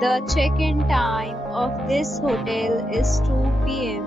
The check-in time of this hotel is 2 p.m.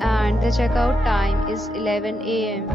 And the checkout time is 11 am.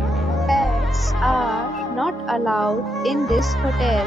Pets are not allowed in this hotel.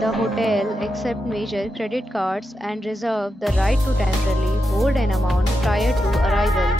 The hotel accepts major credit cards and reserve the right to temporarily hold an amount prior to arrival.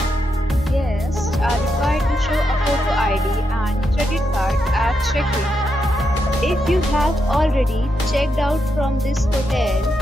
Guests are required to show a photo ID and credit card at check-in. If you have already checked out from this hotel,